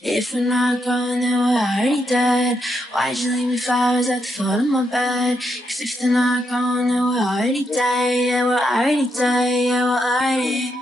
If we're not gone, then we're already dead. Why'd you leave me flowers at the foot of my bed? Cause if they're not gone, then we're already dead. Yeah, we're already dead. Yeah, we're already.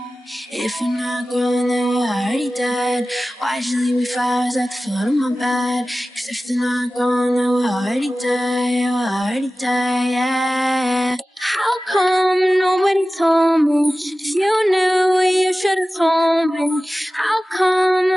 If we're not gone, then we're already dead. Why'd you leave me flowers at the foot of my bed? Cause if they're not gone, then we're already dead. Yeah, we're already dead. Yeah. How come nobody told me? If you knew, you should have told me. How come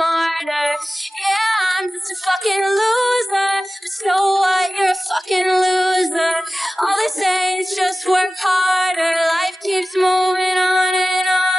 smarter. Yeah, I'm just a fucking loser. But so what? You're a fucking loser. All they say is just work harder. Life keeps moving on and on.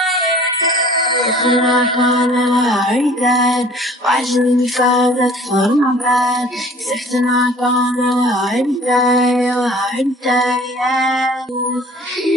If we're not then we're already dead. Why'd you leave me the foot of my bed? Cause if they're not then we're already dead. We're already dead, yeah.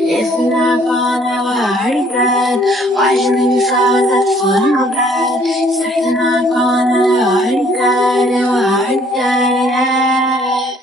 If not gone, then we're already dead. Leave me flowers at the foot of my bed? If they're not gone, then we're already dead. Yeah, we're already dead.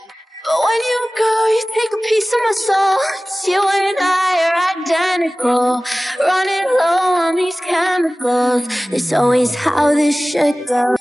But when you go, you take a piece of my soul. 'Cause you and I are identical. Running low on these chemicals. It's always how this shit goes.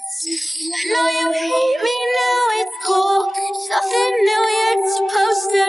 I know you hate me now, it's cool. It's nothing new you're supposed to.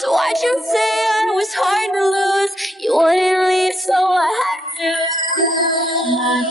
So why'd you say I.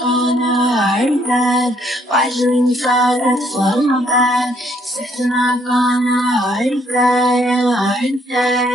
I'm already dead. Why'd you leave me at the foot of my bed? If they're not gone, we're already. Yeah, we're already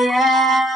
yeah.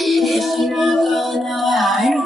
If you're not gone,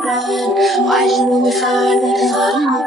dead. Why'd you leave me foot of my